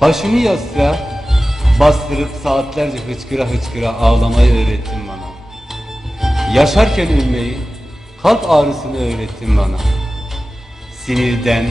Başımı yastığa bastırıp saatlerce hıçkıra hıçkıra ağlamayı öğrettin bana. Yaşarken ölmeyi, kalp ağrısını öğrettin bana. Sinirden,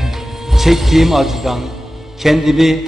çektiğim acıdan, kendimi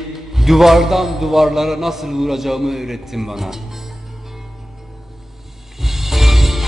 duvardan duvarlara nasıl vuracağımı öğrettin bana.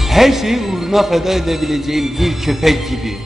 Her şeyi uğruna feda edebileceğim bir köpek gibi.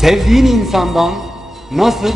Sevdiğin insandan nasıl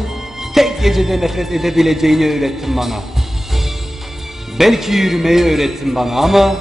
tek gecede nefret edebileceğini öğrettin bana. Belki yürümeyi öğrettin bana ama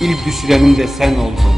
ilk düşürenim de sen oldun.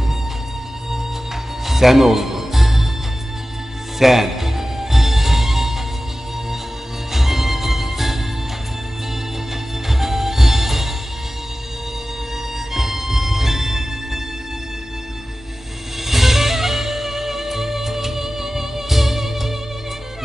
Sen oldun. Sen.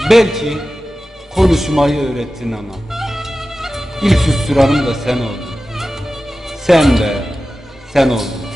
Belki konuşmayı öğrettin ama ilk susturanım da sen oldun. Sen de, sen oldun.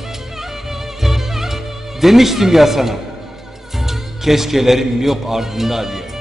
Demiştim ya sana, keşkelerim yok ardında diye.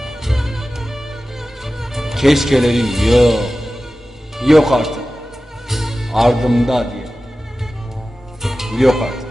Keşkelerim yok, yok artık. Ardımda diye. Yok artık.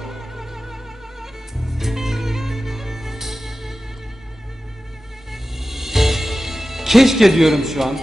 Keşke diyorum şu an.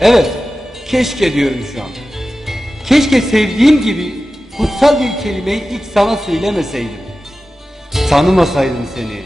Evet, keşke diyorum şu an. Keşke sevdiğim gibi kutsal bir kelimeyi ilk sana söylemeseydim. Tanımasaydım seni.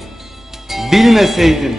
Bilmeseydim.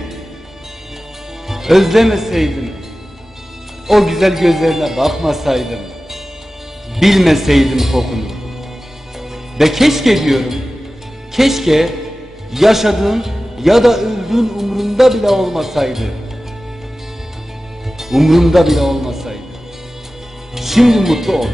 Özlemeseydim. O güzel gözlerine bakmasaydım. Bilmeseydim kokunu. Ve keşke diyorum, keşke yaşadığın ya da öldüğün umrunda bile olmasaydı. Umrumda bile olmasaydı. Şimdi mutlu ol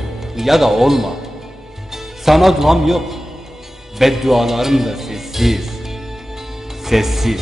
ya da olma. Sana duam yok. Beddualarım da sessiz. Sessiz.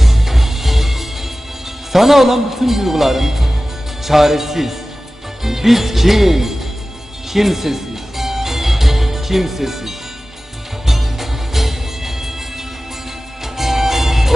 Sana olan bütün duygularım çaresiz. Biz kim? Kimsesiz. Kimsesiz.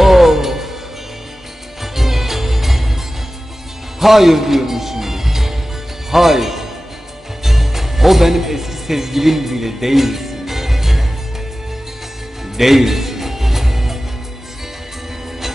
Oh. Hayır diyorum şimdi. Hayır. O benim eski sevgilim bile değilsin. Değilsin.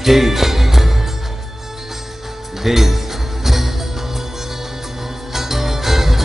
Değilsin. Değilsin.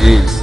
Değilsin.